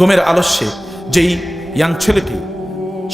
ঘুমের আলস্যে, যেই ইয়াং ছেলেটি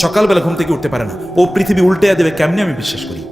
সকালবেলা ঘুম থেকে উঠতে পারে না, ও পৃথিবী উল্টে দেবে কেমনি আমি বিশ্বাস করি?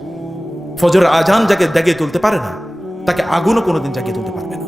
ফজর আজান যাকে, জাগিয়ে তুলতে পারে না, তাকে আগুনও কোনোদিন জাগিয়ে তুলতে পারবে না।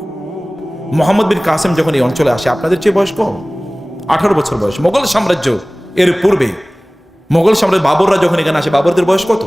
মোহাম্মদ বিন কাসেম যখন এই অঞ্চলে আসে, আপনাদের চেয়ে বয়স কম আঠারো বছর বয়স, মোগল সাম্রাজ্য। এর পূর্বে মোগল সাম্রাজ্য, বাবররা যখন এখানে আসে, বাবরদের বয়স কত?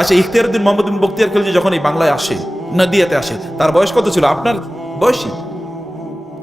আচ্ছা ইখতিয়ারুদ্দিন মোহাম্মদ বিন বক্তিয়ার খেলজি যখন এই বাংলায় আসে, নদিয়াতে আসে, তার বয়স কত ছিল? আপনার বয়সী?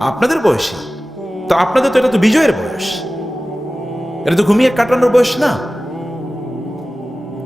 আপনাদের বয়সী? তো আপনাদের তো এটা তো বিজয়ের বয়স। এটা তো ঘুমিয়ে কাটানোর বয়স না।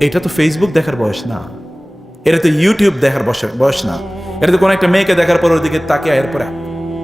এটা তো ফেসবুক দেখার বয়স না। এটা তো ইউটিউব দেখার বয়স- না। এটা তো কোনো একটা মেয়েকে দেখার পর ওদিকে তাকে এরপরে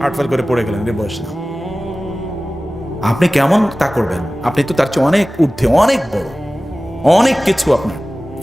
আটফাল করে পড়ে গেলেন এটা বয়স না। আপনি কেমন তা করবেন? আপনি তো তার চেয়ে অনেক ঊর্ধ্বে, অনেক বড়। অনেক কিছু আপনার,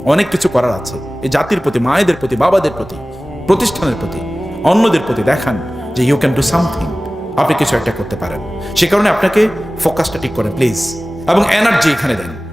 অনেক কিছু করার আছে। এই জাতির প্রতি, মায়েদের প্রতি, বাবাদের প্রতি, প্রতিষ্ঠানের প্রতি, অন্যদের প্রতি দেখান যে ইউ ক্যান ডু সামথিং আপনি কিছু একটা করতে পারেন। সে কারণে আপনাকে ফোকাসটা ঠিক করেন প্লিজ এবং এনার্জি এখানে দেন।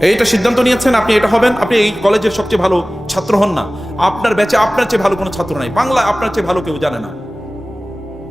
এইটা সিদ্ধান্ত নিয়েছেন, আপনি এটা হবেন। আপনি এই কলেজের সবচেয়ে ভালো ছাত্র হন না। আপনার ব্যাচে আপনার চেয়ে ভালো কোনো ছাত্র নাই। বাংলা আপনার চেয়ে ভালো কেউ জানে না।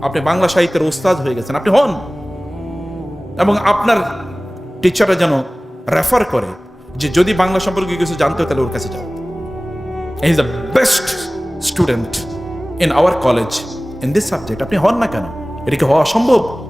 আপনি বাংলা সাহিত্যের ওস্তাদ হয়ে গেছেন, আপনি হন। এবং আপনার টিচাররা যেন রেফার করে যে যদি বাংলা সম্পর্কে কিছু জানতে হয়, তাহলে ওর কাছে যাও। Is the best student in our college in this subject আপনি হন না কেন? এটা কি হওয়া অসম্ভব।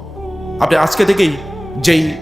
আপনি আজকে থেকেই যেই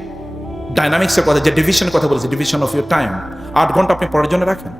ডাইনামিক্সের কথা, যে ডিভিশনের কথা বলেছে ডিভিশন অফ ইউর টাইম আট ঘণ্টা আপনি পড়ার জন্য রাখেন।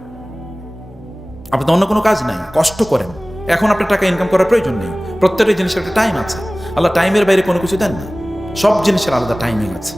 আপনি তো অন্য কোনো কাজ নাই, কষ্ট করেন। এখন আপনার টাকা ইনকাম করার প্রয়োজন নেই। প্রত্যেকটা জিনিসের একটা টাইম আছে। আল্লাহ টাইমের বাইরে কোনো কিছু দেন না। সব জিনিসের আলাদা টাইমিং আছে।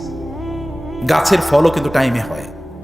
গাছের ফলও কিন্তু টাইমে হয়।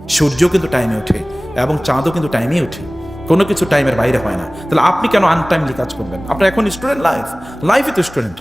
সূর্য কিন্তু টাইমে ওঠে। এবং চাঁদও কিন্তু টাইমে ওঠে। কোনো কিছু টাইমের বাইরে হয় না। তাহলে আপনি কেন আনটাইমলি কাজ করবেন? আপনার এখন স্টুডেন্ট লাইফ লাইফই তো স্টুডেন্ট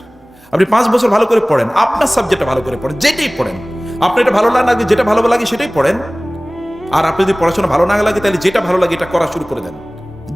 আপনি পাঁচ বছর ভালো করে পড়েন, আপনার সাবজেক্টটা ভালো করে পড়েন, যেটাই পড়েন। আপনার এটা ভালো লাগে যেটা ভালো লাগে সেটাই পড়েন। আর আপনি যদি পড়াশোনা ভালো না লাগে, তাহলে যেটা ভালো লাগে, এটা করা শুরু করে দেন।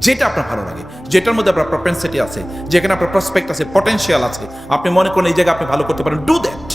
যেটা আপনার ভালো লাগে, যেটার মধ্যে আপনার প্রপেন্সিটি আছে, যেখানে আপনার প্রসপেক্ট আছে পটেনশিয়াল আছে, আপনি মনে করেন এই জায়গায় আপনি ভালো করতে পারেন ডু দ্যাট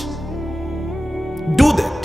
ডু দ্যাট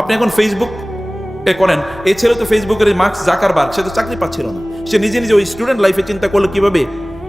আপনি এখন ফেসবুক এ করেন, এই ছেলে তো ফেসবুকের মার্কস জাকারবার্গ সে তো চাকরি পাচ্ছিল না। সে নিজে নিজে ওই স্টুডেন্ট লাইফে চিন্তা করল কীভাবে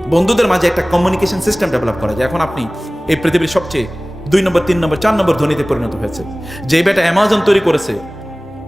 বন্ধুদের মাঝে একটা কমিউনিকেশন সিস্টেম ডেভেলপ করা যায়। এখন আপনি এই পৃথিবীর সবচেয়ে দুই নম্বর, তিন নম্বর, চার নম্বর ধনীতে পরিণত হয়েছে। যে বেটা অ্যামাজন তৈরি করেছে,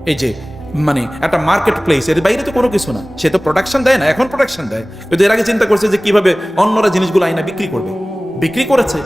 এই যে মানে একটা মার্কেট প্লেস এর বাইরে তো কোনো কিছু না। সে তো প্রোডাকশন দেয় না, এখন প্রোডাকশন দেয়। কিন্তু এর আগে চিন্তা করছে যে কীভাবে অন্যরা জিনিসগুলো আইনা বিক্রি করবে। বিক্রি করেছে।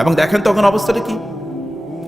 এবং দেখেন তখন অবস্থাটা কি?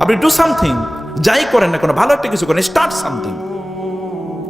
আপনি ডু সামথিং যাই করেন না কোনো, ভালো একটা কিছু করেন স্টার্ট সামথিং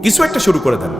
কিছু একটা শুরু করে দেন।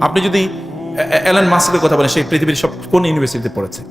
আপনি যদি অ্যালান মাস্কের কথা বলেন সেই পৃথিবীর সব কোন ইউনিভার্সিটিতে পড়েছে?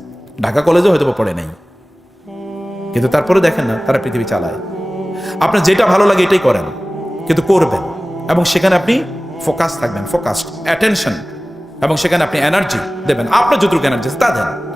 ঢাকা কলেজেও হয়তো পড়ে নাই। কিন্তু তারপরে দেখেন না, তারা পৃথিবী চালায়। আপনার যেটা ভালো লাগে এটাই করেন, কিন্তু করবেন। এবং সেখানে আপনি ফোকাস থাকবেন ফোকাসড অ্যাটেনশন এবং সেখানে আপনি এনার্জি দেবেন। আপনার যতটুকু এনার্জি তা দেন।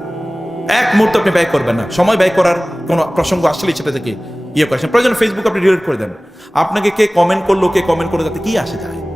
এক মুহূর্ত আপনি ব্যয় করবেন না। সময় ব্যয় করার কোনো প্রসঙ্গ আসলেই সেটা থেকে ইয়ে করেছেন প্রয়োজন ফেসবুক আপনি ডিলিট করে দেন। আপনাকে কে কমেন্ট করল, কে কমেন্ট করল, তাতে কি আসে যায়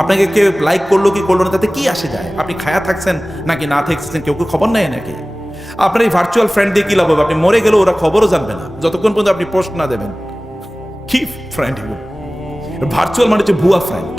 আপনাকে কেউ লাইক করল কি করল না, তাতে কি আসে যায়? আপনি খায়া থাকছেন নাকি না থাকছেন, কেউ কেউ খবর নেয় নাকি? আপনার এই ভার্চুয়াল ফ্রেন্ড দিয়ে কি লাভ হবে? আপনি মরে গেলেও ওরা খবরও জানবে না। যতক্ষণ পর্যন্ত আপনি পোস্ট না দেবেন, কি ফ্রেন্ড ভার্চুয়াল মানে হচ্ছে ভুয়া ফ্রেন্ড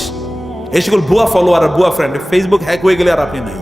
এই সকল ভুয়া ফলোয়ার আর ভুয়া ফ্রেন্ড ফেসবুক হ্যাক হয়ে গেলে আর আপনি নাই।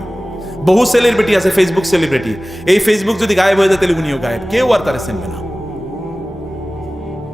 বহু সেলিব্রিটি আছে ফেসবুক সেলিব্রিটি এই ফেসবুক যদি গায়েব হয়ে যায়, তাহলে উনিও গায়েব। কেউ আর তারা চিনবে না।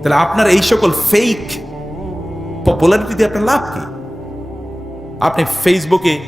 তাহলে আপনার এই সকল ফেক পপুলারিটি দিয়ে আপনার লাভ কি? আপনি ফেসবুকে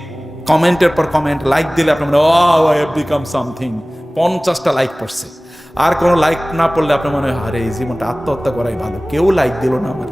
কমেন্টের পর কমেন্ট লাইক দিলে আপনার মনে ও আই হ্যাভ বিকাম সামথিং পঞ্চাশটা লাইক পড়ছে। আর কোনো লাইক না পড়লে আপনার মনে হয়, আরে, এই জীবনটা আত্মহত্যা করাই ভালো। কেউ লাইক দিল না আমার।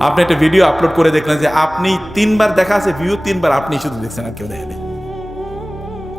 আপনি একটা ভিডিও আপলোড করে দেখলেন যে, আপনি তিনবার দেখা আছে ভিউ তিনবার, আপনি শুধু দেখছেন আর কেউ দেখেনি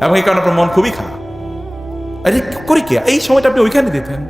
এবং এই কারণে আপনার মন খুবই খারাপ। আরে, করি কে? এই সময়টা আপনি ওইখানে দিতেন।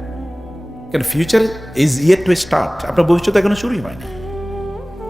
কেন future is yet to start আপনার ভবিষ্যৎ এখনও শুরুই হয়নি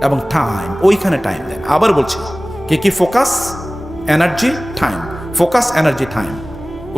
এবং টাইম ওইখানে টাইম দেন আবার বলছি, কে কি focus energy time focus energy time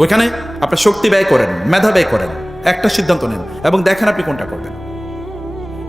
ওইখানে আপনার শক্তি ব্যয় করেন, মেধা ব্যয় করেন, একটা সিদ্ধান্ত নেন এবং দেখেন আপনি কোনটা করবেন।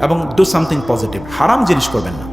এবং ডু সামথিং পজিটিভ হারাম জিনিস করবেন না।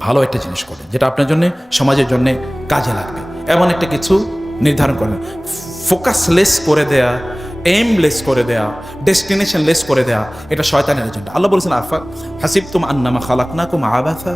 ভালো একটা জিনিস করবেন, যেটা আপনার জন্য, সমাজের জন্য কাজে লাগবে। এমন একটা কিছু নির্ধারণ করেন ফোকাসলেস করে দেয়া এমলেস করে দেয়া ডেস্টিনেশন লেস করে দেয়া, এটা শয়তানের এজেন্ডা আল্লাহ বলেছেন, আফা হাসিব তুম আন্নামা খালাকনা কুম আবাথা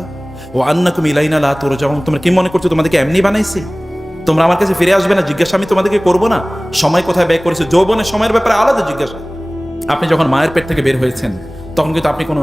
ও আন্নাকুম ইলাইনা লা তোর যখন তোমরা কি মনে করছ তোমাদেরকে এমনি বানাইছি? তোমরা আমার কাছে ফিরে আসবে না, জিজ্ঞাসা আমি তোমাদেরকে করব না। সময় কোথায় ব্যয় করেছ? যৌবনের সময়ের ব্যাপারে আলাদা জিজ্ঞাসা। আপনি যখন মায়ের পেট থেকে বের হয়েছেন, তখন কিন্তু আপনি কোনো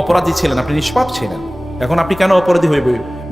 অপরাধী ছিলেন, আপনি নিষ্পাপ ছিলেন। এখন আপনি কেন অপরাধী হয়ে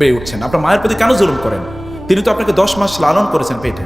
বেড়ে উঠছেন? আপনার মায়ের প্রতি কেন জুলুম করেন? তিনি তো আপনাকে দশ মাস লালন করেছেন পেটে।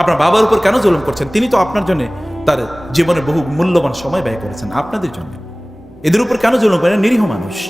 আপনার বাবার উপর কেন জুলুম করছেন? তিনি তো আপনার জন্য তার জীবনে বহু মূল্যবান সময় ব্যয় করেছেন আপনাদের জন্য। এদের উপর কেন জুলুম করেন নিরীহ মানুষ।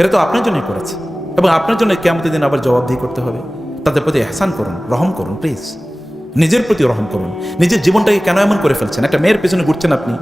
এরা তো আপনার জন্যই করেছে। এবং আপনার জন্য কেমন দিন আবার জবাবদিহি করতে হবে। তাদের প্রতি এহসান করুন, রহম করুন প্লিজ নিজের প্রতি রহম করুন। নিজের জীবনটাকে কেন এমন করে ফেলছেন? একটা মেয়ের পিছনে ঘুরছেন আপনি?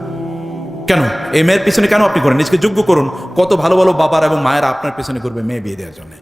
কেন? এই মেয়ের পিছনে কেন আপনি করেন নিজেকে যোগ্য করুন। কত ভালো ভালো বাবার এবং মায়েরা আপনার পিছনে করবে মেয়ে বিয়ে দেওয়ার জন্য।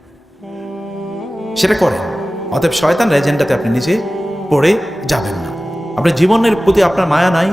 সেটা করেন। অতএব শয়তান এজেন্ডাতে আপনি নিজে পড়ে যাবেন না। আপনার জীবনের প্রতি আপনার মায়া নাই?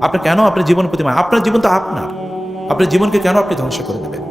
আপনি কেন আপনার জীবনের প্রতি মায়া? আপনার জীবন তো আপনার। আপনার জীবনকে কেন আপনি ধ্বংস করে দেবেন?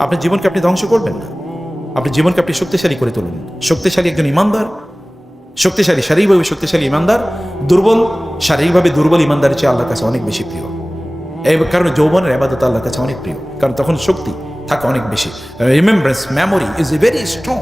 আপনার জীবনকে আপনি ধ্বংস করবেন না। আপনার জীবনকে আপনি শক্তিশালী করে তুলুন। শক্তিশালী একজন ইমানদার, শক্তিশালী, শারীরিকভাবে শক্তিশালী ইমানদার, দুর্বল, শারীরিকভাবে দুর্বল ইমানদারের চেয়ে আল্লাহর কাছে অনেক বেশি প্রিয়। এই কারণে যৌবনের আবাদত আল্লাহর কাছে অনেক প্রিয়। কারণ তখন শক্তি থাকে অনেক বেশি। Remembrance memory is a very strong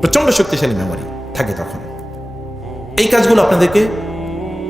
প্রচণ্ড শক্তিশালী মেমোরি থাকে তখন। এই কাজগুলো আপনাদেরকে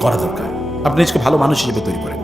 করা দরকার। আপনি নিজকে ভালো মানুষ হিসেবে তৈরি করেন।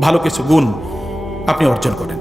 ভালো কিছু গুণ আপনি অর্জন করেন।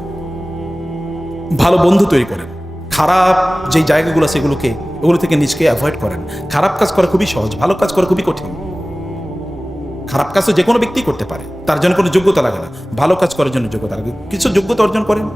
ভালো বন্ধু তৈরি করেন। খারাপ যে জায়গাগুলো সেগুলোকে ওগুলো থেকে নিজকে অ্যাভয়েড করেন। খারাপ কাজ করা খুবই সহজ, ভালো কাজ করা খুবই কঠিন। খারাপ কাজ তো যে কোনো ব্যক্তি করতে পারে। তার জন্য কোনো যোগ্যতা লাগে না। ভালো কাজ করার জন্য যোগ্যতা লাগে। কিছু যোগ্যতা অর্জন করেন।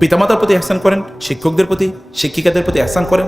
পিতামাতার প্রতি এহসান করেন, শিক্ষকদের প্রতি, শিক্ষিকাদের প্রতি এহসান করেন।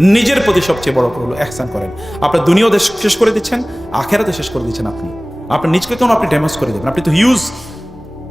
নিজের প্রতি সবচেয়ে বড় হলো এহসান করেন। আপনার দুনিয়াও দেশ শেষ করে দিচ্ছেন, আখেরাতে শেষ করে দিচ্ছেন আপনি। আপনার নিজকে কেন আপনি ড্যামেজ করে দেবেন। আপনি তো হিউজ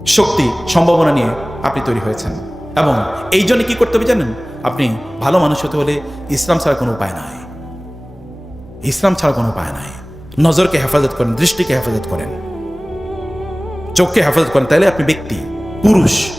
শক্তি, সম্ভাবনা নিয়ে আপনি তৈরি হয়েছেন। এবং এই জন্য কি করতে হবে জানেন? আপনি ভালো মানুষ হতে হলে ইসলাম ছাড়া কোনো উপায় নাই। ইসলাম ছাড়া কোনো উপায় নাই। নজরকে হেফাজত করেন, দৃষ্টিকে হেফাজত করেন। চোখকে হেফাজত করেন। তাহলে আপনি ব্যক্তি, পুরুষ।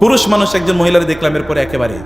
পুরুষ মানুষ একজন মহিলার দেখলাম, এরপরে একেবারে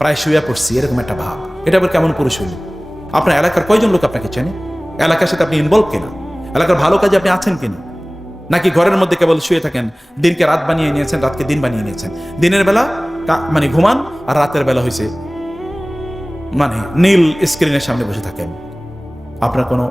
প্রায় শুয়ে পড়ছি, এরকম একটা ভাব। এটা আবার কেমন পুরুষ হইল আপনার এলাকার কয়জন লোক আপনাকে চেনে? এলাকার সাথে আপনি ইনভলভ কিনা? এলাকার ভালো কাজে আপনি আছেন কিনা? নাকি ঘরের মধ্যে কেবল শুয়ে থাকেন, দিনকে রাত বানিয়ে নিয়েছেন, রাতকে দিন বানিয়ে নিয়েছেন? দিনের বেলা মানে ঘুমান, আর রাতের বেলা হয়েছে মানে নীল স্ক্রিনের সামনে বসে থাকেন। আপনার কোনো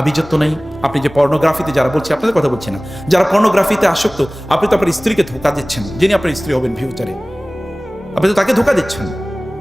আভিজাত্য নেই? আপনি যে পর্নোগ্রাফিতে যারা বলছি, আপনাদের কথা বলছি না। যারা পর্নোগ্রাফিতে আসক্ত, আপনি তো আপনার স্ত্রীকে ধোকা দিচ্ছেন, যিনি আপনার স্ত্রী হবেন ফিউচারে আপনি তো তাকে ধোকা দিচ্ছেন।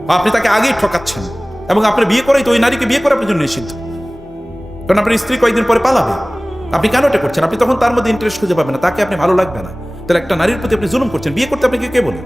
আপনি তাকে আগেই ঠকাচ্ছেন এবং আপনার বিয়ে করেই তো ওই নারীকে বিয়ে করে আপনার জন্য নিষিদ্ধ। কারণ আপনার স্ত্রী কয়েকদিন পরে পালাবে। আপনি কেন এটা করছেন? আপনি তখন তার মধ্যে ইন্টারেস্ট খুঁজে পাবেন না। তাকে আপনি ভালো লাগবে না। তাহলে একটা নারীর প্রতি আপনি জুলুম করছেন। বিয়ে করতে আপনাকে কে বলে?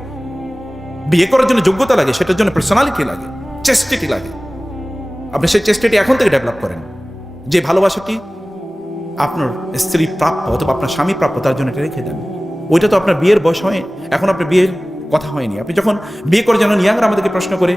বিয়ে করার জন্য যোগ্যতা লাগে, সেটার জন্য পার্সোনালিটি লাগে চেষ্টিটি লাগে। আপনি সেই চেষ্টাটি এখন থেকে ডেভেলপ করেন। যে ভালোবাসাটি আপনার স্ত্রী প্রাপ্য অথবা আপনার স্বামী প্রাপ্য, তার জন্য এটা রেখে দেন। ওইটা তো আপনার বিয়ের বয়স হয় এখন আপনার বিয়ের কথা হয়নি। আপনি যখন বিয়ে করে জানেন, ইয়াংরা আমাদেরকে প্রশ্ন করে,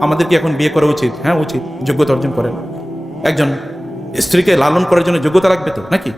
আমাদের কি এখন বিয়ে করা উচিত? হ্যাঁ উচিত। যোগ্যতা অর্জন করেন। একজন স্ত্রীকে লালন করার জন্য যোগ্যতা লাগবে তো, নাকি?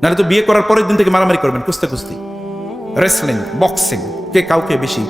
নাহলে তো বিয়ে করার পরের দিন থেকে মারামারি করবেন কুস্তে কুস্তি রেসলিং বক্সিং কে কাউকে বেশি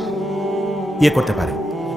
ইয়ে করতে পারে?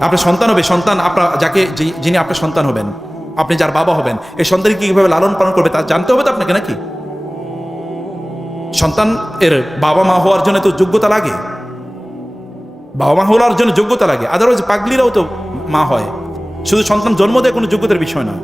আপনার সন্তান হবে, সন্তান আপনার, যাকে যিনি আপনার সন্তান হবেন, আপনি যার বাবা হবেন, এই সন্তানকে কীভাবে লালন পালন করবে তা জানতে হবে তো আপনাকে, নাকি? সন্তান এর বাবা মা হওয়ার জন্য তো যোগ্যতা লাগে। বাবা মা হওয়ার জন্য যোগ্যতা লাগে। আদারওয়াইজ পাগলিরাও তো মা হয়। শুধু সন্তান জন্ম দেয় কোনো যোগ্যতার বিষয় না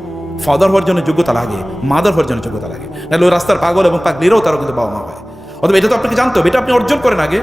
ফাদার হওয়ার জন্য যোগ্যতা লাগে মাদার হওয়ার জন্য যোগ্যতা লাগে। নাহলে ওই রাস্তার পাগল এবং পাগলিরাও তারা কিন্তু বাবা মা হয়। অথবা এটা তো আপনাকে জানতে হবে, এটা আপনি অর্জন করেন আগে।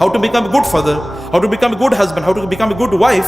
How to become good father how to become good husband how to become good wife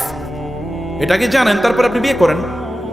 এটাকে জানেন, তারপর আপনি বিয়ে করেন।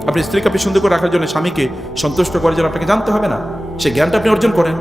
আপনি স্ত্রীকে আপনি সুন্দর করে রাখার জন্য স্বামীকে সন্তুষ্ট করার জন্য আপনাকে জানতে হবে না। সে জ্ঞানটা আপনি অর্জন করেন।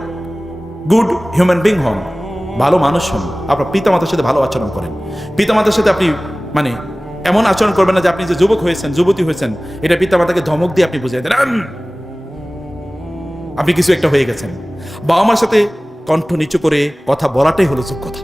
গুড হিউম্যান বিং হন। ভালো মানুষ হন। আপনার পিতামাতার সাথে ভালো আচরণ করেন। পিতামাতার সাথে আপনি মানে এমন আচরণ করবেন না যে আপনি যে যুবক হয়েছেন, যুবতী হয়েছেন, এটা পিতামাতাকে ধমক দিয়ে আপনি বুঝিয়ে দেন আপনি কিছু একটা হয়ে গেছেন। বাবা মার সাথে কণ্ঠ নিচু করে কথা বলাটাই হলো যোগ্যতা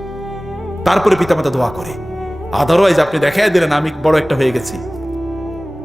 তারপরে পিতামাতা দোয়া করে। আদারওয়াইজ আপনি দেখাই দিলেন, আমি বড় একটা হয়ে গেছি।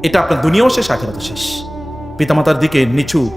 এটা আপনার দুনিয়াও শেষ, আখেরাতও শেষ। পিতামাতার দিকে নিচু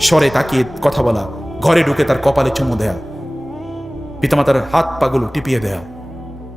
স্বরে তাকিয়ে কথা বলা, ঘরে ঢুকে তার কপালে চুমু দেয়া। পিতামাতার হাত পাগুলো টিপিয়ে দেয়া।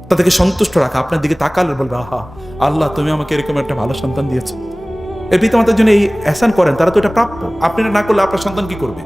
তাদেরকে সন্তুষ্ট রাখা, আপনার দিকে তাকালে বলবে, আহা, আল্লাহ, তুমি আমাকে এরকম একটা ভালো সন্তান দিয়েছ। এই পিতামাতার জন্য এই এহসান করেন, তারা তো এটা প্রাপ্য। আপনি এটা না করলে আপনার সন্তান কি করবে?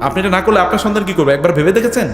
আপনি এটা না করলে আপনার সন্তান কি করবে? একবার ভেবে দেখেছেন?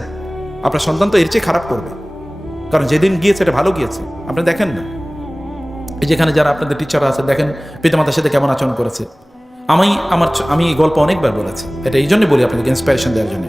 আপনার সন্তান তো এর চেয়ে খারাপ করবে। কারণ যেদিন গিয়েছে, এটা ভালো গিয়েছে। আপনি দেখেন না। এই যেখানে যারা আপনাদের টিচার আছে, দেখেন পিতামাতার সাথে কেমন আচরণ করেছে। আমি আমার আমি এই গল্প অনেকবার বলেছি। এটা এই জন্যই বলি আপনাদেরকে ইন্সপিরেশন দেওয়ার জন্য।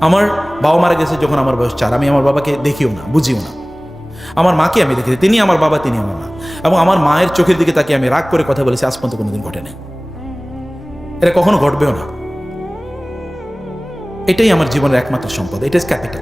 আমার বাবা মারা গেছে যখন আমার বয়স চার, আমি আমার বাবাকে দেখিও না, বুঝিও না। আমার মাকে আমি দেখেছি, তিনি আমার বাবা, তিনি আমার মা। এবং আমার মায়ের চোখের দিকে তাকে আমি রাগ করে কথা বলেছি, আজ পর্যন্ত কোনোদিন ঘটে নাই। এটা কখনো ঘটবেও না। এটাই আমার জীবনের একমাত্র সম্পদ এটা ক্যাপিটাল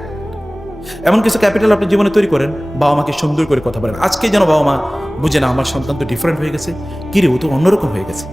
এমন কিছু ক্যাপিটাল আপনি জীবনে তৈরি করেন, বাবা মাকে সুন্দর করে কথা বলেন। আজকে যেন বাবা মা বুঝে না, আমার সন্তান তো ডিফারেন্ট হয়ে গেছে কিরে ও তো অন্যরকম হয়ে গেছে।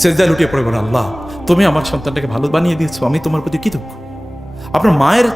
সেজদায় লুটিয়ে পড়ে বলে, আল্লাহ, তুমি আমার সন্তানটাকে ভালো বানিয়ে দিয়েছ, আমি তোমার প্রতি কৃতজ্ঞ। আপনার মায়ের,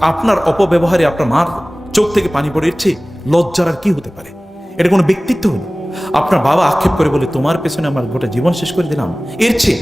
আপনার অপব্যবহারে আপনার মার চোখ থেকে পানি পড়ে এসছে লজ্জার আর কি হতে পারে? এটা কোনো ব্যক্তিত্ব হলো? আপনার বাবা আক্ষেপ করে বলে, তোমার পেছনে আমার গোটা জীবন শেষ করে দিলাম। এর চেয়ে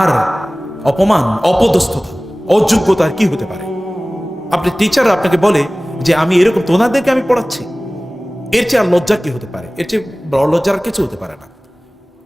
আর অপমান, অপদস্থতা, অযোগ্যতা আর কি হতে পারে? আপনি টিচার আপনাকে বলে যে, আমি এরকম তোনাদেরকে আমি পড়াচ্ছি। এর চেয়ে আর লজ্জা কি হতে পারে? এর চেয়ে লজ্জার কিছু হতে পারে না।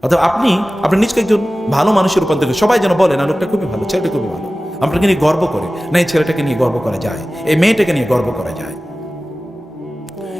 অর্থাৎ আপনি আপনার নিজকে একজন ভালো মানুষের রূপান্তর করেন। সবাই যেন বলে, না, লোকটা খুবই ভালো, ছেলেটা খুবই ভালো। আপনাকে নিয়ে গর্ব করে, না, এই ছেলেটাকে নিয়ে গর্ব করা যায়, এই মেয়েটাকে নিয়ে গর্ব করা যায়।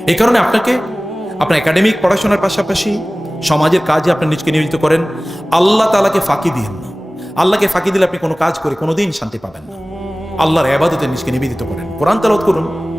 এই কারণে আপনাকে, আপনার একাডেমিক পড়াশোনার পাশাপাশি সমাজের কাজে আপনি নিজকে নিয়োজিত করেন। আল্লাহ তালাকে ফাঁকি দিন না। আল্লাহকে ফাঁকি দিলে আপনি কোনো কাজ করে কোনোদিন শান্তি পাবেন না। আল্লাহর আবাদতে নিজকে নিবেদিত করেন। কোরআন তালাত করুন।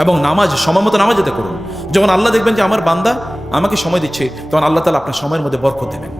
এবং নামাজ, সময় মতো নামাজ যেতে করুন। যখন আল্লাহ দেখবেন যে আমার বান্দা আমাকে সময় দিচ্ছে, তখন আল্লাহ তালা আপনার সময়ের মধ্যে বরকত দেবেন।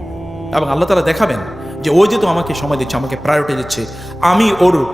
এবং আল্লাহ তালা দেখাবেন যে ও যেহেতু আমাকে সময় দিচ্ছে, আমাকে প্রায়োরিটি দিচ্ছে, আমি ওর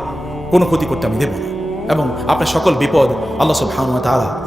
কোনো ক্ষতি করতে আমি দেবো না। এবং আপনার সকল বিপদ আল্লাহ সব তালা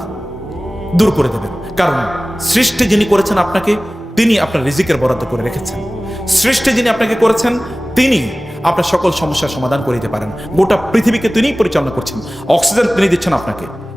দূর করে দেবেন। কারণ সৃষ্টি যিনি করেছেন আপনাকে, তিনি আপনার রিজিকের বরাদ্দ করে রেখেছেন। সৃষ্টি যিনি আপনাকে করেছেন, তিনি আপনার সকল সমস্যার সমাধান করে দিতে পারেন। গোটা পৃথিবীকে তিনিই পরিচালনা করছেন। অক্সিজেন তিনি দিচ্ছেন আপনাকে।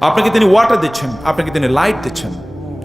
আপনাকে তিনি ওয়াটার দিচ্ছেন, আপনাকে তিনি লাইট দিচ্ছেন,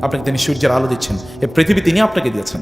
আপনাকে তিনি সূর্যের আলো দিচ্ছেন। এই পৃথিবী তিনি আপনাকে দিয়েছেন।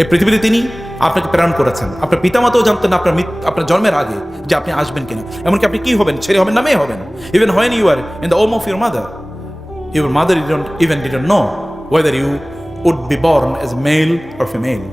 এই পৃথিবীতে তিনি আপনাকে প্রেরণ করেছেন। আপনার পিতামাতাও জানতেন না আপনার আপনার জন্মের আগে যে আপনি আসবেন কিনা। এমনকি আপনি কি হবেন? ছেলে হবেন না মেয়ে হবেন? Even when you are in the womb of your mother your mother didn't even didn't know whether you would be born as a male or female,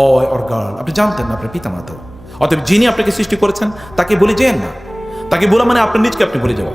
boy or girl. আপনি জানতেন না আপনার পিতামাতা। অতএব যিনি আপনাকে সৃষ্টি করেছেন, তাকে বলে যেন না। তাকে বলা মানে আপনার নিজকে আপনি বলে যাওয়া।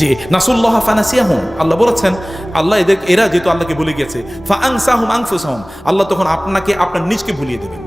যে নাসুল্লাহ ফানাসিয়াহুম। আল্লাহ বলেছেন, আল্লাহ এদের, এরা যেহেতু আল্লাহকে ভুলে গেছে ফাংসাহুম আংফুসাহুম আল্লাহ তখন আপনাকে, আপনার নিজকে ভুলিয়ে দেবেন।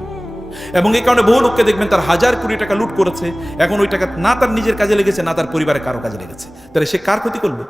এবং এই কারণে বহু লোককে দেখবেন তার হাজার কোটি টাকা লুট করেছে, এখন ওই টাকা না তার নিজের কাজে লেগেছে, না তার পরিবারের কারও কাজে লেগেছে। তাহলে সে কার ক্ষতি করল?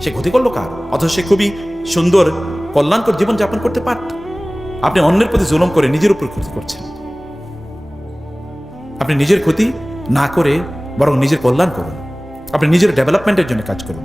সে ক্ষতি করল কার? অথচ সে খুবই সুন্দর, কল্যাণকর জীবনযাপন করতে পারত। আপনি অন্যের প্রতি জুলম করে নিজের উপর ক্ষতি করছেন। আপনি নিজের ক্ষতি না করে বরং নিজের কল্যাণ করুন। আপনি নিজের ডেভেলপমেন্টের জন্য কাজ করুন।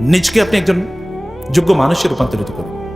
নিজকে আপনি একজন যোগ্য মানুষে রূপান্তরিত করুন।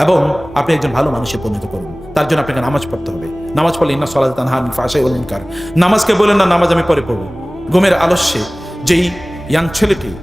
এবং আপনি একজন ভালো মানুষে পরিণত করুন। তার জন্য আপনাকে নামাজ পড়তে হবে। নামাজ পড়লে ইন্না সলাদ তানহান ফাশাই ওয়াল মুনকার। নামাজকে বলেন না, নামাজ আমি পরে পড়ব। ঘুমের আলস্যে যেই ইয়াং ছেলেটি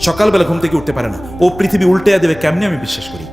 সকালবেলা ঘুম থেকে উঠতে পারে না, ও পৃথিবী উল্টে দেবে, কেমনি আমি বিশ্বাস করি?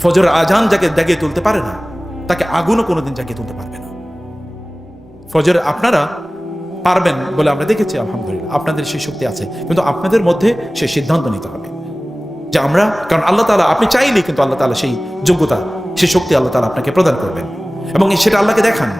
ফজর আজান যাকে জাগিয়ে তুলতে পারে না, তাকে আগুনও কোনোদিন জাগিয়ে তুলতে পারবে না। ফজর আপনারা পারবেন বলে আমরা দেখেছি, আলহামদুলিল্লাহ। আপনাদের সেই শক্তি আছে, কিন্তু আপনাদের মধ্যে সে সিদ্ধান্ত নিতে হবে। যে আমরা, কারণ আল্লাহ তালা আপনি চাইলেই কিন্তু আল্লাহ তালা সেই যোগ্যতা, সেই শক্তি আল্লাহ তালা আপনাকে প্রদান করবেন। এবং সেটা আল্লাহকে দেখান।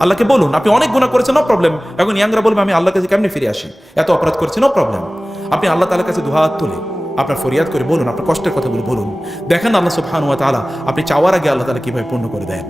আল্লাহকে বলুন, আপনি অনেক গুণা করেছেন নো প্রবলেম এখন ইয়াংরা বলবে, আমি আল্লাহ কাছে কেমনি ফিরে আসি? এত অপরাধ করেছি নো প্রবলেম আপনি আল্লাহ তালার কাছে দুহাত তুলে আপনার ফরিয়াদ করে বলুন, আপনার কষ্টের কথাগুলো বলুন। দেখেন আল্লাহ সুবহান ওয়া তাআলা আপনি চাওয়ার আগে আল্লাহ তালা কীভাবে পূর্ণ করে দেন?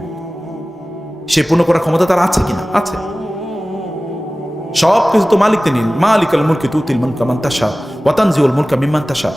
সে পূর্ণ করার ক্ষমতা তার আছে কিনা? আছে। সব কিছু তো মালিক তিনি। মালিক আল মুলকি তুতিল মুলকা মান্তাসা ওয়াতানজিউল মুলকা মিম্মান্তাসা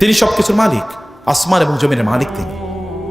তিনি সবকিছুর মালিক, আসমান এবং জমিনের মালিক তিনি।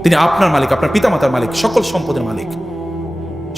তিনি আপনার মালিক, আপনার পিতামাতার মালিক, সকল সম্পদের মালিক।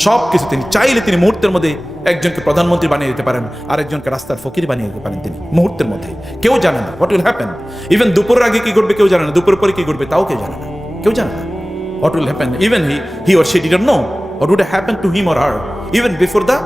সব কিছু তিনি। চাইলে তিনি মুহূর্তের মধ্যে একজনকে প্রধানমন্ত্রী বানিয়ে দিতে পারেন আর একজনকে রাস্তার ফকির বানিয়ে দিতে পারেন তিনি, মুহূর্তের মধ্যে। কেউ জানে না হোয়াট উইল হ্যাপেন ইভেন দুপুরের আগে কি ঘটবে কেউ জানে না দুপুর পরে কি ঘটবে তাও কেউ জানে না। কেউ জানে না what will happen even he he or she didn't know what would happen to him or her even before the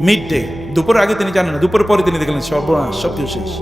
midday দুপুরের আগে তিনি জানেন না, দুপুরের পরে তিনি দেখলেন সর্বনাশ সব কিছু শেষ।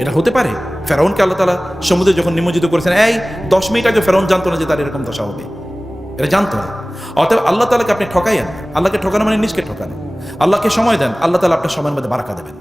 এটা হতে পারে। ফেরাউনকে আল্লাহ তালা সমুদ্রে যখন নিমজ্জিত করেছেন, এই দশ মিনিট আগে ফেরাউন জানতো না যে তার এরকম দশা হবে। এটা জানতো না। অতএব আল্লাহ তালাকে আপনি ঠকাইয়েন। আল্লাহকে ঠকানো মানে নিজকে ঠকানো। আল্লাহকে সময় দেন। আল্লাহ তালা আপনার সময়ের মধ্যে বারাকা দেবেন।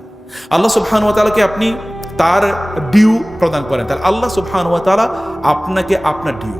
আল্লাহ সুবহান ওয়া তালাকে আপনি তার ডিউ প্রদান করেন। তার আল্লাহ সুবহান ওয়া তাআলা আপনাকে আপনার ডিউ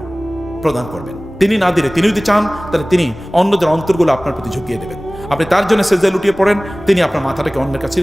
প্রদান করবেন। তিনি না দিলে, তিনি যদি চান, তাহলে তিনি অন্যদের অন্তরগুলো আপনার প্রতি ঝুঁকিয়ে দেবেন। আপনি তার জন্য সেজদায় লুটিয়ে পড়েন, তিনি আপনার মাথাটাকে অন্যের কাছে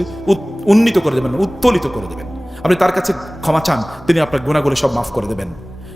উন্নীত করে দেবেন, উত্তোলিত করে দেবেন। আপনি তার কাছে ক্ষমা চান, তিনি আপনার গুণাগুলো সব মাফ করে দেবেন।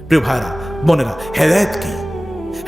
প্রিয় ভাইরা বোনেরা, হেদায়ত কি?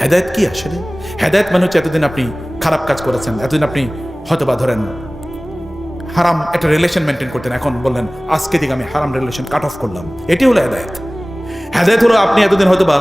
হেদায়ত কি আসলে? হেদায়ত মানে হচ্ছে এতদিন আপনি খারাপ কাজ করেছেন, এতদিন আপনি হয়তো বা ধরেন। হারাম একটা রিলেশন মেনটেন করতেন, এখন বললেন, আজকে থেকে আমি হারাম রিলেশন কাট অফ করলাম। এটি হলো হেদায়ত। হেদায়ত হলো আপনি এতদিন হয়তো বা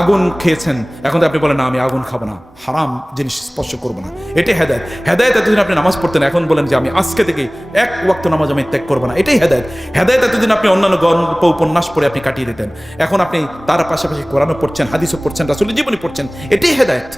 আগুন খেয়েছেন, এখন তো আপনি বলেন, না, আমি আগুন খাব না, হারাম জিনিস, স্পর্শ করব না। এটাই হেদায়ত। হেদায়ত এতদিন আপনি নামাজ পড়তেন, এখন বলেন যে, আমি আজকে থেকে এক ওয়াক্ত নামাজ আমি ত্যাগ করব না। এটাই হেদায়ত। হেদায়ত এতদিন আপনি অন্যান্য গল্প উপন্যাস পড়ে আপনি কাটিয়ে দিতেন। এখন আপনি তার পাশাপাশি কোরআনও পড়ছেন, হাদিসও পড়ছেন, রাসুলের জীবনী পড়ছেন, এটাই হেদায়ত।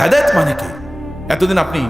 হেদায়ত মানে কি? এতদিন আপনি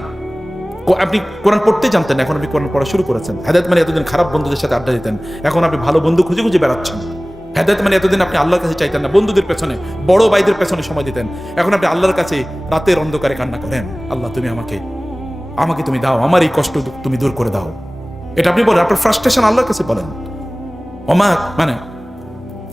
আপনি কোরআন পড়তে জানতেন, এখন আপনি কোরআন পড়া শুরু করেছেন। হেদায়ত মানে এতদিন খারাপ বন্ধুদের সাথে আড্ডা দিতেন, এখন আপনি ভালো বন্ধু খুঁজে খুঁজে বেড়াচ্ছেন। হেদায়ত মানে এতদিন আপনি আল্লাহর কাছে চাইতেন না, বন্ধুদের পেছনে, বড় ভাইদের পেছনে সময় দিতেন। এখন আপনি আল্লাহর কাছে রাতের অন্ধকারে কান্না করেন। আল্লাহ, তুমি আমাকে আমাকে তুমি দাও, আমার এই কষ্ট তুমি দূর করে দাও। এটা আপনি বলেন, আপনার ফ্রাস্ট্রেশন আল্লাহর কাছে বলেন। অমা মানে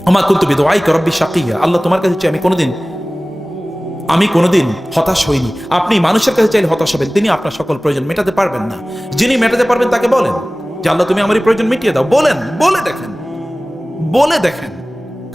অমা কুন্তু বিদ আই করব্বি শাকিয়া, আল্লাহ তোমার কাছে চাই আমি কোনোদিন আমি কোনোদিন হতাশ হইনি। আপনি মানুষের কাছে চাইলে হতাশ হবেন, তিনি আপনার সকল প্রয়োজন মেটাতে পারবেন না। যিনি মেটাতে পারবেন তাকে বলেন যে, আল্লাহ তুমি আমার এই প্রয়োজন মিটিয়ে দাও। বলেন, বলে দেখেন বলে দেখেন।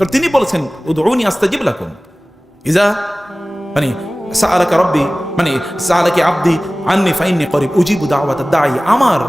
কারণ তিনি বলেছেন, উদউনি আস্তাজিব লাকুম। ইজা মানে সাআলাকা রব্বি মানে সাআলাকি আব্দি আন্নি ফাইন্নি করিব, উজিবু দাওয়াত দাই আমার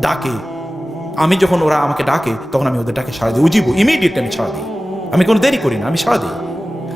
ডাকে। আমি যখন ওরা আমাকে ডাকে, তখন আমি ওদের ডাকে সাড়া দিই। উজিবু ইমিডিয়েট আমি সাড়া দিই। আমি কোনো দেরি করি না, আমি সাড়া দিই।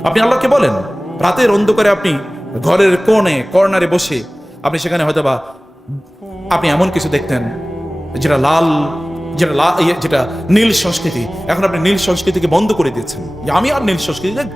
আপনি আল্লাহকে বলেন, রাতের অন্ধকারে আপনি ঘরের কোণে, কর্নারে বসে আপনি সেখানে হয়তো বা আপনি এমন কিছু দেখতেন যেটা লাল যেটা ইয়ে, যেটা নীল সংস্কৃতি এখন আপনি নীল সংস্কৃতিকে বন্ধ করে দিয়েছেন। আমি আর নীল সংস্কৃতি দেখব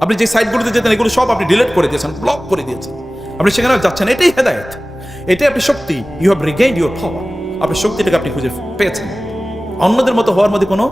আপনি যে সাইটগুলোতে যেতেন এগুলো সব আপনি ডিলিট করে দিয়েছেন ব্লক করে দিয়েছেন। আপনি সেখানে যাচ্ছেন এটাই হেদায়ত। এটাই আপনি শক্তি। You have regain your power আপনি শক্তিটাকে আপনি খুঁজে পেয়েছেন। অন্যদের মতো হওয়ার মধ্যে কোনো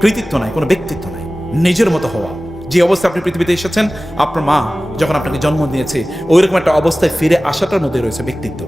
কৃতিত্ব নাই কোনো ব্যক্তিত্ব নাই। নিজের মতো হওয়া। যে অবস্থায় আপনি পৃথিবীতে এসেছেন আপনার মা যখন আপনাকে জন্ম দিয়েছে ওইরকম একটা অবস্থায় ফিরে আসাটার মধ্যে রয়েছে ব্যক্তিত্ব।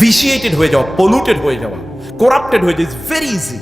ভিসিয়েটেড হয়ে যাওয়া পলিউটেড হয়ে যাওয়া। করাপ্টেড হয়ে যাওয়া ইজ ভেরি ইজি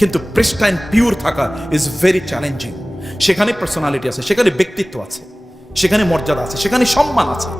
কিন্তু প্রেস্টাইন পিওর থাকা ইজ ভেরি চ্যালেঞ্জিং সেখানে পার্সোনালিটি আছে, সেখানে ব্যক্তিত্ব আছে, সেখানে মর্যাদা আছে, সেখানে সম্মান আছে,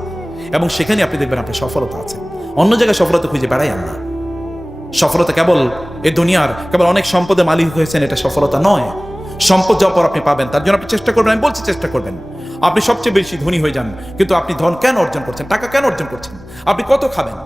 এবং সেখানে আপনি দেখবেন আপনার সফলতা আছে। অন্য জায়গায় সফলতা খুঁজে বেড়াই না সফলতা কেবল এ দুনিয়ার, কেবল অনেক সম্পদের মালিক হয়েছেন, এটা সফলতা নয়। সম্পদ যাওয়ার পর আপনি পাবেন, তার জন্য আপনি চেষ্টা করবেন, আমি বলছি চেষ্টা করবেন। আপনি সবচেয়ে বেশি ধনী হয়ে যান, কিন্তু আপনি ধন কেন অর্জন করছেন, টাকা কেন অর্জন করছেন? আপনি কত খাবেন?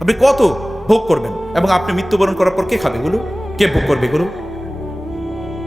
আপনি কত ভোগ করবেন এবং আপনি মৃত্যুবরণ করার পর কে খাবে এগুলো? কে ভোগ করবে এগুলো?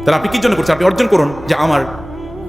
তাহলে আপনি কি জন্য করছেন? আপনি অর্জন করুন যে আমার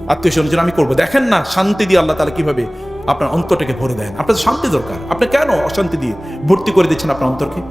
আত্মীয় স্বজন আমি করব। দেখেন না শান্তি দিয়ে আল্লাহ তাহলে কীভাবে আপনার অন্তরটাকে ভরে দেন। আপনার শান্তি দরকার। আপনি কেন অশান্তি দিয়ে ভর্তি করে দিচ্ছেন আপনার অন্তরকে?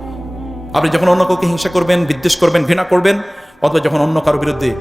আপনি যখন অন্য কাউকে হিংসা করবেন, বিদ্বেষ করবেন, ঘৃণা করবেন, অথবা যখন অন্য কারও বিরুদ্ধে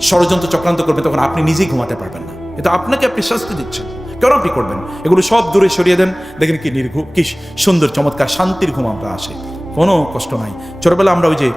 ষড়যন্ত্র চক্রান্ত করবেন, তখন আপনি নিজেই ঘুমাতে পারবেন না। এটা আপনাকে আপনি শাস্তি দিচ্ছেন। কেন আপনি করবেন। এগুলো সব দূরে সরিয়ে দেন। দেখেন কি নির্ঘু কি সুন্দর, চমৎকার শান্তির ঘুম আমরা আসে। কোনো কষ্ট নাই। ছোটবেলা আমরা ওই যে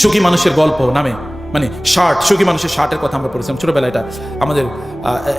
সুখী মানুষের গল্প নামে মানে শার্ট সুখী মানুষের শার্টের কথা আমরা পড়েছিলাম। ছোটবেলা এটা আমাদের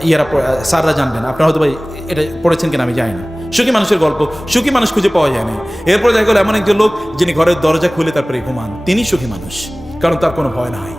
ইয়েরা স্যাররা জানবেন। আপনারা হয়তো বা এটা পড়েছেন কিনা আমি জানি না। সুখী মানুষের গল্প, সুখী মানুষ খুঁজে পাওয়া যায় না এরপর দেখা গেল এমন একজন লোক যিনি ঘরের দরজা খুলে তারপরে ঘুমান। তিনি সুখী মানুষ, কারণ তার কোনো ভয় নাই।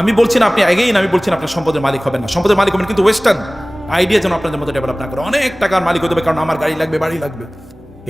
আমি বলছি না আপনি আগেই না আমি বলছি না আপনার সম্পদের মালিক হবেন না। সম্পদের মালিক হবেন কিন্তু ওয়েস্টার্ন আইডিয়া যেন আপনাদের মধ্যে ডেভেলপ না করে। অনেক টাকার মালিক হতে হবে, কারণ আমার গাড়ি লাগবে, বাড়ি লাগবে।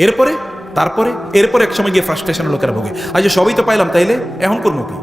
এরপরে, তারপরে, এরপরে এক সময় গিয়ে ফ্রাস্ট্রেশন লোকেরা ভোগে। আজ সবই তো পাইলাম, তাইলে এখন করব কি?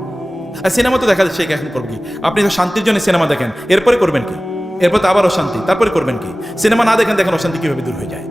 আর সিনেমা তো দেখা যাচ্ছে এখন করব কি? আপনি শান্তির জন্য সিনেমা দেখেন, এরপরে করবেন কি? এরপর তো আবার অশান্তি তারপরে করবেন কি? সিনেমা না দেখেন দেখেন অশান্তি কীভাবে দূর হয়ে যায়।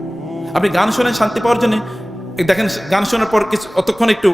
আপনি গান শোনেন, শান্তি পাওয়ার জন্য দেখেন, গান শোনার পর কিছু, অতক্ষণ একটু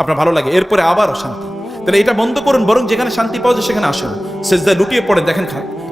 আপনার ভালো লাগে, এরপরে আবার অশান্তি তাহলে এটা বন্ধ করুন, বরং যেখানে শান্তি পাওয়া যায়, সেখানে আসুন। সেজদায় লুটিয়ে পড়েন, দেখেন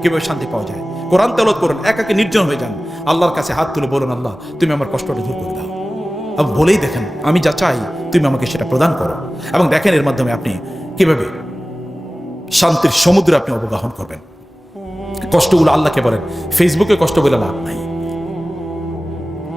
কীভাবে শান্তি পাওয়া যায়। কোরআন তেলত করুন, একাকে নির্জন হয়ে যান। আল্লাহর কাছে হাত তুলে বলুন, আল্লাহ, তুমি আমার কষ্টটা দূর করে দাও। এবং বলেই দেখেন, আমি যা চাই, তুমি আমাকে সেটা প্রদান করো। এবং দেখেন এর মাধ্যমে আপনি কীভাবে শান্তির সমুদ্রে আপনি অবগাহন করবেন। কষ্টগুলো আল্লাহকে বলেন, ফেসবুকে কষ্ট বলে লাভ নাই।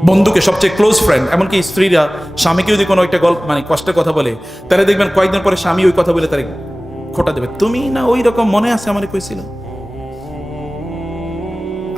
বন্ধুকে সবচেয়ে ক্লোজ ফ্রেন্ড এমনকি স্ত্রীরা, স্বামীকে যদি কোনো একটা গল্প মানে কষ্টের কথা বলে তাহলে দেখবেন কয়েকদিন পরে স্বামী ওই কথা বলে তার খোটা দেবে। তুমি না ওই রকম মনে আছে আমার কইছিল?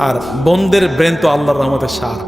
আর বন্ধের ব্রেন তো আল্লাহর রহমতের সার।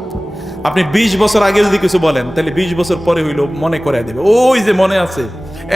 আপনি বিশ বছর আগে যদি কিছু বলেন, তাহলে বিশ বছর পরে হইল মনে করে দেবে। ওই যে মনে আছে,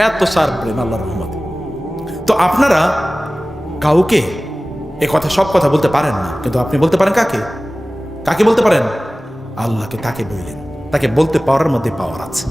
এত সার ব্রেন আল্লাহর রহমত। তো আপনারা কাউকে এ কথা সব কথা বলতে পারেন না, কিন্তু আপনি বলতে পারেন কাকে? কাকে বলতে পারেন? আল্লাহকে তাকে বললেন। তাকে বলতে পাওয়ার মধ্যে পাওয়ার আছে।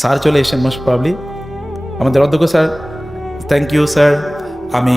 স্যার চলে এসেন মোস্ট প্রবলি আমাদের অধ্যক্ষ স্যার থ্যাংক ইউ স্যার আমি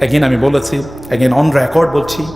এগেন আমি বলেছি এগেন অন রেকর্ড বলছি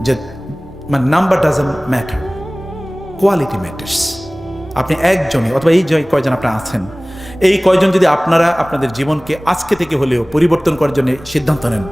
যে মানে number doesn't matter quality matters আপনি একজনই, অথবা এই যে কয়জন আপনারা আছেন, এই কয়জন যদি আপনারা আপনাদের জীবনকে আজকে থেকে হলেও পরিবর্তন করার জন্য সিদ্ধান্ত নেন,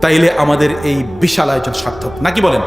তাইলে আমাদের এই বিশাল আয়োজন সার্থক। নাকি বলেন?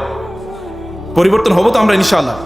পরিবর্তন হব তো আমরা, ইনশাআল্লাহ?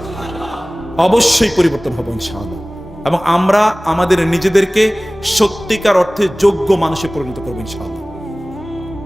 অবশ্যই পরিবর্তন হব, ইনশাআল্লাহ। এবং আমরা আমাদের নিজেদেরকে সত্যিকার অর্থে যোগ্য মানুষে পরিণত করব, ইনশাআল্লাহ।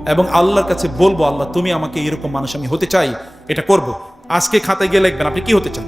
এবং আল্লাহর কাছে বলব, আল্লাহ, তুমি আমাকে এরকম মানুষ, আমি হতে চাই, এটা করব। আজকে খাতায় গিয়ে লিখবেন, আপনি কি হতে চান?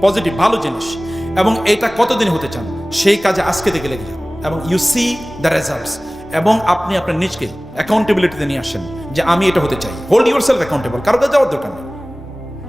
পজিটিভ ভালো জিনিস। এবং এটা কতদিন হতে চান? সেই কাজে আজকে থেকে লেগে যান। এবং ইউ সি দ্য রেজাল্টস এবং আপনি আপনার নিজকে অ্যাকাউন্টেবিলিটিতে নিয়ে আসেন যে, আমি এটা হতে চাই। হোল্ড ইউর সেলফ অ্যাকাউন্টেবল কারও কাছে যাওয়ার দরকার নেই।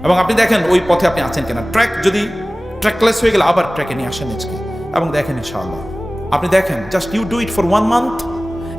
এবং আপনি দেখেন, ওই পথে আপনি আছেন কিনা। ট্র্যাক যদি ট্র্যাকলেস হয়ে গেলে আবার ট্র্যাকে নিয়ে আসেন নিজকে। এবং দেখেন, ইনশাআল্লাহ। আপনি দেখেন just you do it for one month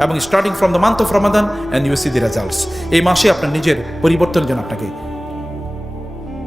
এবং starting from the month of Ramadan and you see the results এই মাসে আপনার নিজের পরিবর্তনের জন্য আপনাকে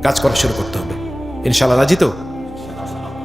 কাজ করা শুরু করতে হবে। ইনশাআল্লাহ রাজি তো?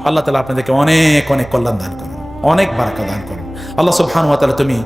আল্লাহ তালা আপনাদেরকে অনেক অনেক কল্যাণ দান করুন। অনেক বারাকা দান করুন। আল্লাহ সুবহানুয়া তালা তুমি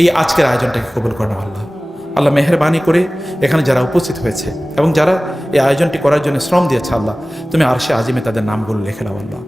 এই আজকের আয়োজনটাকে কবুল করো আল্লাহ। আল্লাহ মেহরবানি করে এখানে যারা উপস্থিত হয়েছে এবং যারা এই আয়োজনটি করার জন্য শ্রম দিয়েছে আল্লাহ, তুমি আর সে আজিমে তাদের নামগুলো লিখে দাও আল্লাহ।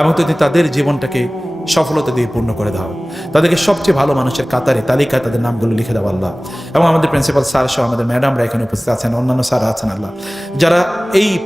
এবং তুমি তাদের জীবনটাকে সফলতা দিয়ে পূর্ণ করে দাও। তাদেরকে সবচেয়ে ভালো মানুষের কাতারে তালিকায় তাদের নামগুলো লিখে দাও আল্লাহ। এবং আমাদের প্রিন্সিপাল স্যার সহ আমাদের ম্যাডামরা এখানে উপস্থিত আছেন, অন্যান্য স্যার আছেন আল্লাহ। যারা এই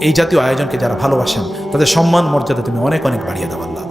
এই জাতীয় আয়োজনকে যারা ভালোবাসেন, তাদের সম্মান মর্যাদা তুমি অনেক অনেক বাড়িয়ে দাও আল্লাহ।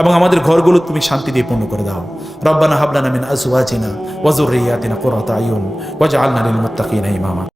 এবং আমাদের ঘরগুলো তুমি শান্তি দিয়ে পূর্ণ করে দাও। রব্বানা হাবলানা মিন আজওয়াজিনা ওয়া যুররিয়াতিনা কুররাতা আয়ুন ওয়াজআলনা লিল মুত্তাকিনা ইমামা।